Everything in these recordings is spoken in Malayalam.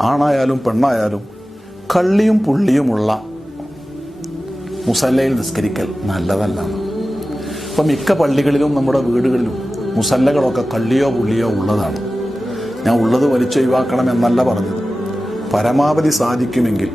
ആണായാലും പെണ്ണായാലും കള്ളിയും പുള്ളിയുമുള്ള മുസല്ലയിൽ നിസ്കരിക്കൽ നല്ലതല്ല അപ്പം മിക്ക പള്ളികളിലും നമ്മുടെ വീടുകളിലും മുസല്ലകളൊക്കെ കള്ളിയോ പുള്ളിയോ ഉള്ളതാണ്. ഞാൻ ഉള്ളത് വലിച്ചൊഴിവാക്കണം എന്നല്ല പറഞ്ഞത്. പരമാവധി സാധിക്കുമെങ്കിൽ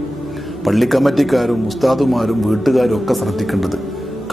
പള്ളി കമ്മിറ്റിക്കാരും ഉസ്താദുമാരും വീട്ടുകാരും ഒക്കെ ശ്രദ്ധിക്കേണ്ടത്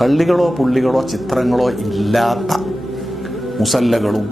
കള്ളികളോ പുള്ളികളോ ചിത്രങ്ങളോ ഇല്ലാത്ത മുസല്ലകളും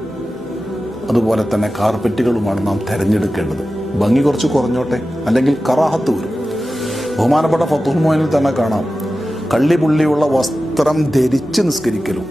അതുപോലെ തന്നെ കാർപ്പറ്റുകളുമാണ് നാം തിരഞ്ഞെടുക്കേണ്ടത്. ഭംഗി കുറച്ച് കുറഞ്ഞോട്ടെ? അല്ലെങ്കിൽ കറാഹത്ത് വരും ബഹുമാനപ്പെട്ട ഫത്തുൽ മോനിൽ തന്നെ കാണാം. കള്ളി പുള്ളിയുള്ള വസ്ത്രം ധരിച്ച് നിസ്കരിക്കലും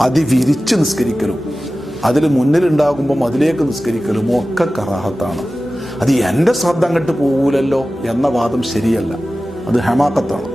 അതിവിരിച്ച് നിസ്കരിക്കലും അതിൽ മുന്നിലുണ്ടാകുമ്പം അതിലേക്ക് നിസ്കരിക്കലും ഒക്കെ കറാഹത്താണ്. അത് എന്റെ ശ്രദ്ധ അങ്ങോട്ട് പോകൂലല്ലോ എന്ന വാദം ശരിയല്ല. അത് ഹമാക്കത്താണ്.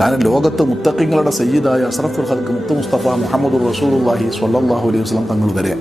കാരണം ലോകത്ത് മുത്തക്കിങ്ങളുടെ സയ്യിദായ അഷ്റഫുൽ ഹൽക്ക് മുത്തു മുസ്തഫ മുഹമ്മദ് റസൂലുള്ളാഹി സ്വല്ലല്ലാഹു അലൈഹി വസല്ലം തങ്ങൾ വരെ.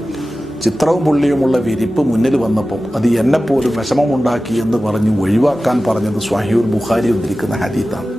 ചിത്രവും പുള്ളിയുമുള്ള വിരിപ്പ് മുന്നിൽ വന്നപ്പം അത് എന്നെപ്പോലും വിഷമമുണ്ടാക്കി എന്ന് പറഞ്ഞ് ഒഴിവാക്കാൻ പറഞ്ഞത് സ്വാഹിയൂർ ബുഖാരി ഉദ്ധരിക്കുന്ന ഹദീത്താണ്.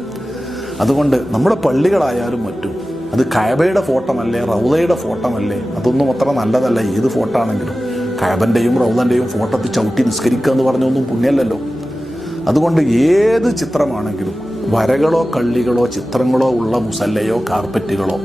അതുകൊണ്ട് നമ്മുടെ പള്ളികളായാലും മറ്റും അത് കയബയുടെ ഫോട്ടമല്ലേ റൗദയുടെ ഫോട്ടമല്ലേ അതൊന്നും അത്ര നല്ലതല്ല. ഏത് ഫോട്ടോ ആണെങ്കിലും കയബന്റെയും റൗദന്റെയും ഫോട്ടത്തിൽ ചവിട്ടി നിസ്കരിക്കുക എന്ന് പറഞ്ഞൊന്നും പുണ്യല്ലല്ലോ. അതുകൊണ്ട് ഏത് ചിത്രമാണെങ്കിലും വരകളോ കള്ളികളോ ചിത്രങ്ങളോ ഉള്ള മുസല്ലയോ കാർപ്പറ്റുകളോ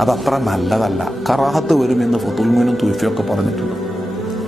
അതത്ര നല്ലതല്ല. കറാഹത്ത് വരുമെന്ന് ഫുത്തുൽമീനും തൂഫിയൊക്കെ പറഞ്ഞിട്ടുണ്ട്.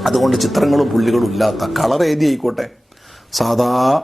അതുകൊണ്ട് ചിത്രങ്ങളും പുള്ളികളും ഇല്ലാത്ത കളർ ഏതി ആയിക്കോട്ടെ. സാധാ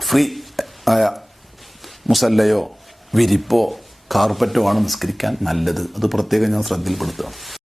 ഫ്രീ ആയ മുസല്ലയോ വിരിപ്പോ കാർപ്പറ്റോ ആണ് നിസ്കരിക്കാൻ നല്ലത്. അത് പ്രത്യേകം ഞാൻ ശ്രദ്ധയിൽപ്പെടുത്തുകയാണ്.